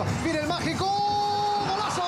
Rosario. Viene el mágico. ¡Golazo!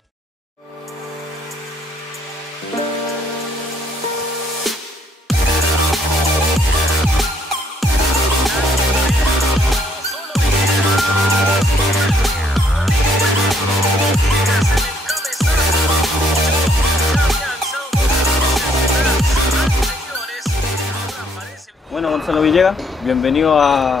Bueno, Gonzalo Villegas, bienvenido a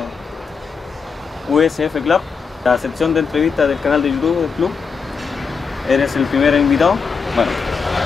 USF Club, la sección de entrevistas del canal de YouTube del club. Eres el primer invitado. Bueno,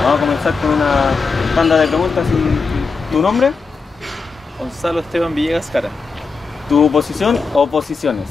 vamos a comenzar con una tanda de preguntas. y ¿Tu nombre? Gonzalo Esteban Villegas Cara. ¿Tu posición o posiciones?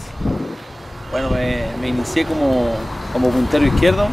Bueno, me, me inicié como, como puntero izquierdo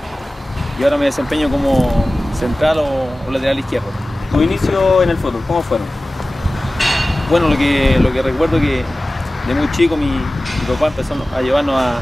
y ahora me desempeño como central o, o lateral izquierdo. ¿Tu inicio en el fútbol, cómo fueron? Bueno, lo que, lo que recuerdo que de muy chico mi, mi papá empezó a llevarnos a,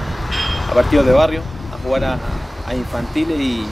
a partidos de barrio, a jugar a, a infantiles y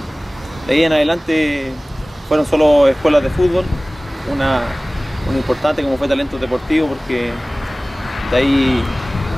de ahí en adelante fueron solo escuelas de fútbol, una, una importante como fue Talento Deportivo porque de ahí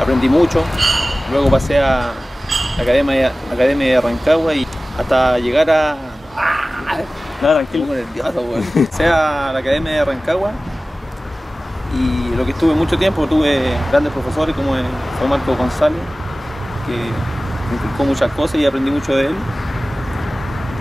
aprendí mucho, luego pasé a la Academia, Academia de Rancagua y hasta llegar a... No, tranquilo. Nervioso, weón. Sea a la Academia de Rancagua y lo que estuve mucho tiempo, tuve grandes profesores como fue Marco González, que me inculcó muchas cosas y aprendí mucho de él.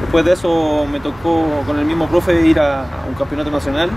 Después de eso me tocó con el mismo profe ir a, un campeonato nacional,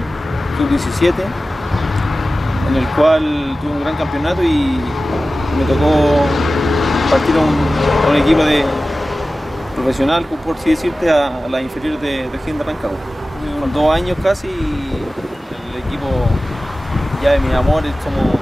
sub-17, en el cual tuve un gran campeonato y me tocó partir a un, equipo de profesional, por así decirte, a, a las inferiores de, Gin de Rancagua. Dos años casi y el equipo ya de mis amores, somos,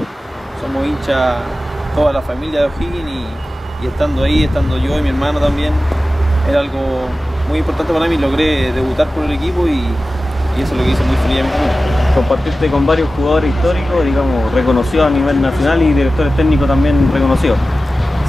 somos hinchas toda la familia de O'Higgins y, y estando ahí, estando yo y mi hermano también, era algo muy importante para mí. Logré debutar por el equipo y, y eso es lo que hizo muy feliz a mi familia. Compartiste con varios jugadores históricos, digamos, reconocidos a nivel nacional y directores técnicos también reconocidos.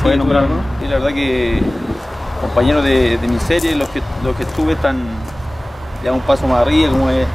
¿Puedes Sí, nombrar tuve- alguno? sí, la verdad que compañeros de, de mi serie, los que, los que estuve están ya un paso más arriba, como es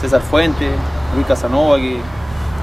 César Fuentes, Luis Casanova, que,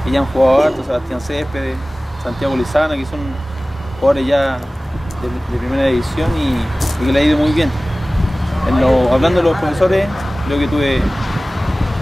han jugado harto, Sebastián Céspedes, Santiago Lizana, que son jugadores ya de, primera división y, que le ha ido muy bien. Hablando de los profesores, creo que tuve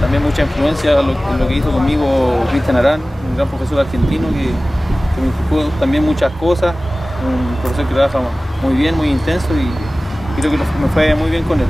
también mucha influencia en lo, que hizo conmigo Cristian Arán, un gran profesor argentino que, que me inculcó también muchas cosas, un profesor que trabaja muy bien, muy intenso y, creo que me fue muy bien con él.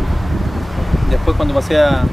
Después cuando pasé al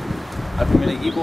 primer equipo,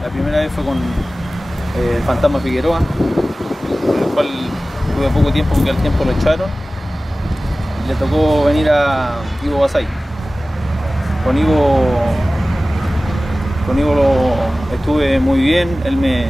la primera vez fue con el Fantasma Figueroa, con el cual tuve poco tiempo porque al tiempo lo echaron. Le tocó venir a Ivo Basay. Con Ivo con Ivo lo- estuve muy bien, él me,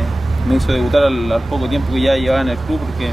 hizo debutar al, poco tiempo que ya llevaba en el club, porque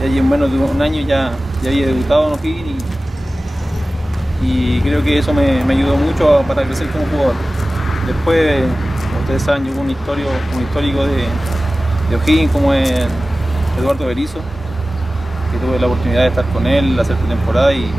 ya en menos de un año ya, ya había debutado en O'Higgins y, y creo que eso me, ayudó mucho para crecer como jugador. Después, ustedes saben, llegó un, historio, un histórico de, de O'Higgins como es Eduardo Berizzo, que tuve la oportunidad de estar con él, hacer temporada y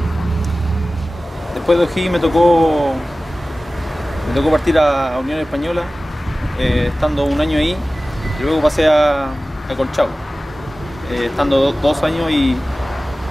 después de O'Higgins me tocó me tocó partir a, Unión Española, eh, estando un año ahí, y luego pasé a, Colchagua, eh, estando do- dos años y,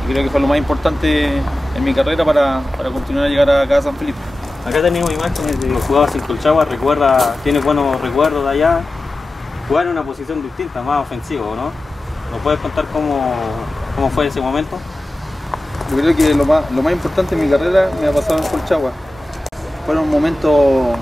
creo que fue lo más importante en mi carrera para, para continuar a llegar acá a San Felipe. Acá tenemos imágenes de jugabas en Colchagua, recuerda, tienes buenos recuerdos de allá. Jugar en una posición distinta, más ofensiva, ¿o ¿no? ¿Nos puedes contar cómo, cómo fue ese momento? Yo creo que lo más, lo más importante en mi carrera me ha pasado en Colchagua. Fueron momentos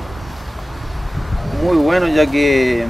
muy buenos ya que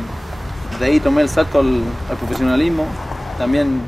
de ahí tomé el salto al, al profesionalismo. También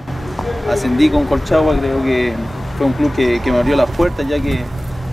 ascendí con Colchagua, creo que fue un club que, me abrió las puertas ya que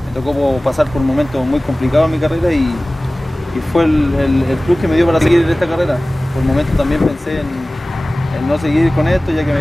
me tocó pasar por momentos muy complicados en mi carrera y, fue el, el- el club que me dio para seguir esta carrera. Por momentos también pensé en, en no seguir con esto ya que me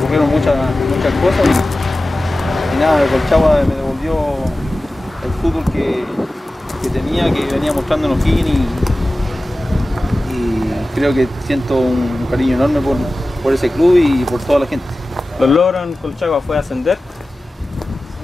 ocurrieron muchas, muchas cosas. Y, y nada, Colchagua me devolvió el fútbol que, que tenía, que venía mostrando en O'Higgins y, y creo que siento un cariño enorme por, por ese club y por toda la gente. Los logros en Colchagua fue ascender.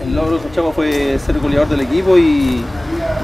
El logro de Colchagua fue ser goleador del equipo y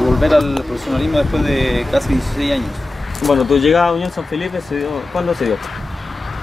volver al profesionalismo después de casi 16 años. Bueno, tu llegada a Unión San Felipe, se dio, ¿cuándo se dio?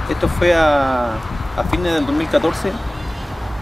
Esto fue a, a fines del 2014,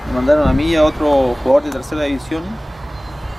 me mandaron a mí y a otro jugador de tercera división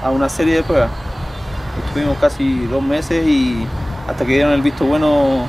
a una serie de pruebas. Estuvimos casi dos meses y hasta que dieron el visto bueno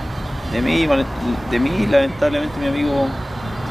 de mí, de mí lamentablemente mi amigo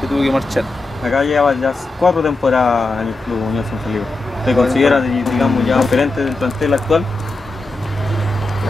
se tuvo que marchar. Acá lleva ya cuatro temporadas en el club Unión San Felipe. ¿Te consideras, digamos, ya referente del plantel actual?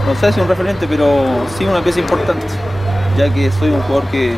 No sé si un referente, pero sí una pieza importante, ya que soy un jugador que,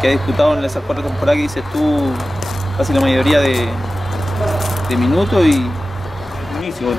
que ha disputado en esas cuatro temporadas que dices tú casi la mayoría de, de minutos y...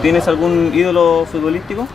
¿Tienes algún ídolo futbolístico?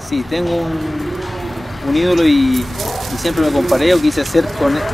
Sí, tengo un, un ídolo y, siempre me comparé o quise ser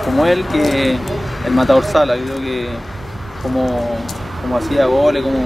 como él que el matador Sala, creo que como, como hacía goles, como,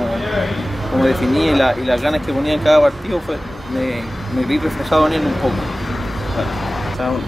como definía y, las ganas que ponía en cada partido fue, me, vi reflejado en él un poco.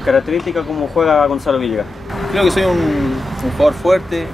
característica como juega Gonzalo Villegas. Creo que soy un, jugador fuerte,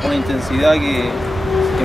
con una intensidad que,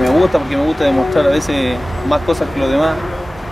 me gusta porque me gusta demostrar a veces más cosas que los demás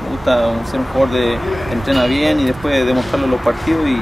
me gusta ser un jugador de que entrena bien y después demostrarlo en los partidos y,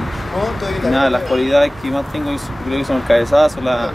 nada, las cualidades que más tengo creo que son el cabezazo, la,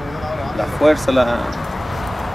fuerza, la,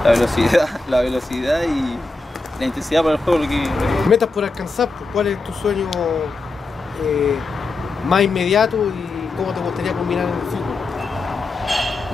velocidad, la velocidad y la intensidad para el juego. Lo que, Metas por alcanzar, pues, ¿cuál es tu sueño eh, más inmediato y cómo te gustaría combinar en el fútbol?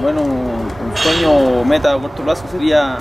Bueno, un sueño meta a corto plazo sería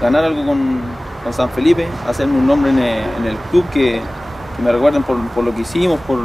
ganar algo con, con San Felipe, hacerme un nombre en el, club que, me recuerden por, lo que hicimos por,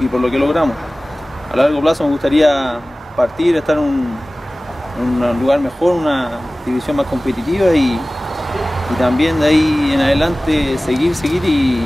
y por lo que logramos. A largo plazo me gustaría partir, estar en un, lugar mejor, una división más competitiva y, también de ahí en adelante seguir, seguir y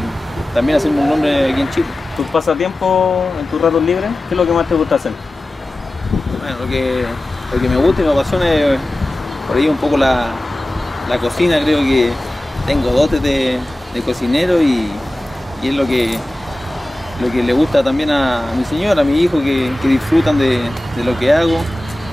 también hacerme un nombre aquí en Chile. ¿Tus pasatiempos en tus ratos libres? ¿Qué es lo que más te gusta hacer? Bueno, lo que, lo que me gusta y me apasiona es por ahí un poco la, la cocina, creo que tengo dotes de, cocinero y, es lo que, lo que le gusta también a, mi señora, a mi hijo, que, disfrutan de, lo que hago.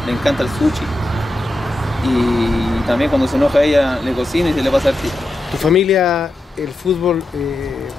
Le encanta el sushi. Y también cuando se enoja ella le cocina y se le pasa el tiempo. ¿Tu familia, el fútbol, eh,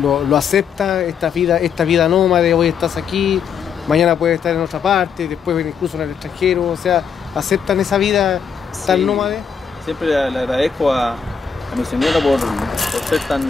lo, acepta, esta vida, esta vida nómade, hoy estás aquí, mañana puedes estar en otra parte, después incluso en el extranjero, o sea, ¿aceptan esa vida tan nómade? Siempre le agradezco a, a mi señora por, ser tan,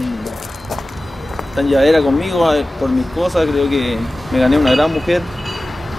tan llavera conmigo, por mis cosas, creo que me gané una gran mujer.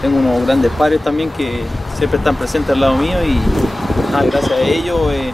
Tengo unos grandes padres también que siempre están presentes al lado mío y gracias a ellos eh,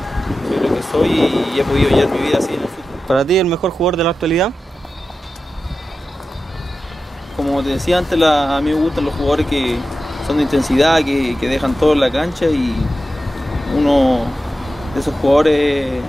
soy lo que soy y he podido llevar mi vida así en el fútbol. ¿Para ti el mejor jugador de la actualidad? Como te decía antes, a mí me gustan los jugadores que son de intensidad, que, que dejan todo en la cancha y uno de esos jugadores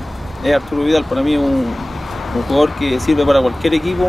es Arturo Vidal para mí un, un jugador que sirve para cualquier equipo,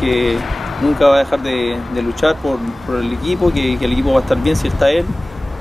que nunca va a dejar de, luchar por, el equipo, que, el equipo va a estar bien si está él.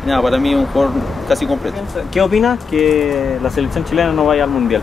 Nada, para mí es un jugador casi completo. ¿Qué opinas que la selección chilena no vaya al Mundial?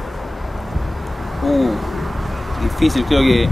Uh, difícil, creo que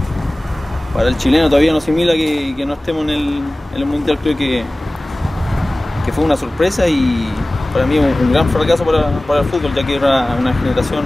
para el chileno todavía no asimila que, que no estemos en el, Mundial, creo que, que fue una sorpresa y para mí un, un gran fracaso para, el fútbol, ya que era una generación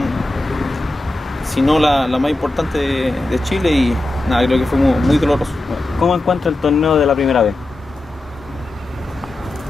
si no la, más importante de, Chile y nada, creo que fue muy, doloroso. ¿Cómo encuentra el torneo de la primera vez?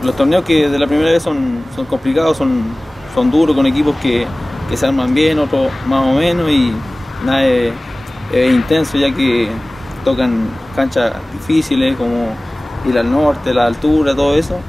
Los torneos que de la primera vez son, son complicados, son, son duros con equipos que, se arman bien, otros más o menos y nada, es, intenso ya que tocan canchas difíciles como ir al norte, la altura, todo eso.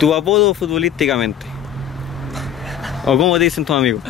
¿Tu apodo futbolísticamente? ¿O cómo te dicen tus amigos?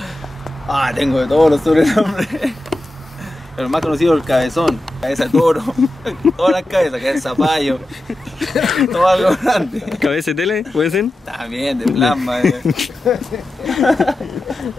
Ah, tengo de todos los sobrenombres. Pero el más conocido el cabezón, cabeza de toro, todas las cabezas, cabeza de zapallo, todo algo grande. ¿Cabeza de tele? ¿Puede ser? También, de plasma.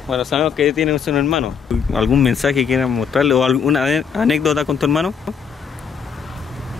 Bueno, sabemos que tiene un hermano. ¿Algún mensaje que quieran mostrarle o alguna anécdota con tu hermano?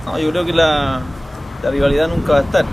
No, yo creo que la, la rivalidad nunca va a estar.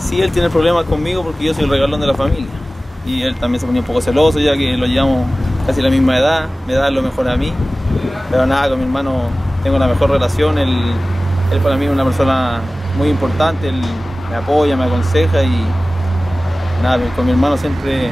Sí, él tiene problemas conmigo porque yo soy el regalón de la familia y él también se ponía un poco celoso ya que lo llevamos casi la misma edad, me da lo mejor a mí, pero nada, con mi hermano tengo la mejor relación, él, él para mí es una persona muy importante, él me apoya, me aconseja y nada, con mi hermano siempre,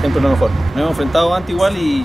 siempre lo mejor. Nos hemos enfrentado antes igual y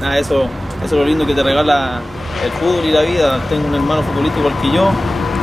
nada, eso, eso es lo lindo que te regala el fútbol y la vida, tengo un hermano futbolista igual que yo,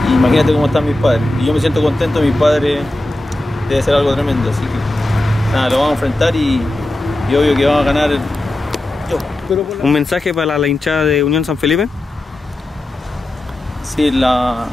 y imagínate cómo están mis padres, y yo me siento contento, mis padres debe ser algo tremendo, así que nada, lo vamos a enfrentar y, y obvio que vamos a ganar. Un mensaje para la hinchada de Unión San Felipe. Sí, la,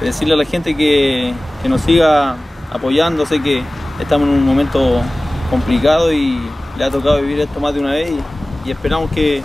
decirle a la gente que, que nos siga apoyando. Sé que estamos en un momento complicado y le ha tocado vivir esto más de una vez y, y esperamos que,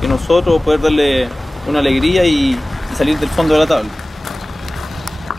que nosotros poder darle una alegría y, y salir del fondo de la tabla.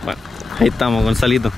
Bueno, ahí estamos, Gonzalito.